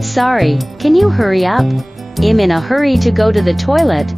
Sorry, can you hurry up? I'm in a hurry to go to the toilet.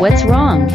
What's wrong?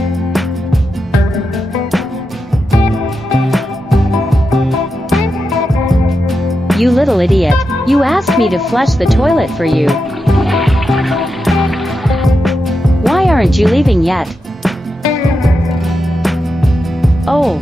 You little idiot, you asked me to flush the toilet for you. Why aren't you leaving yet? Oh,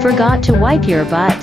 Forgot to wipe your butt.